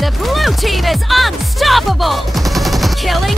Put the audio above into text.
The blue team is unstoppable! Killing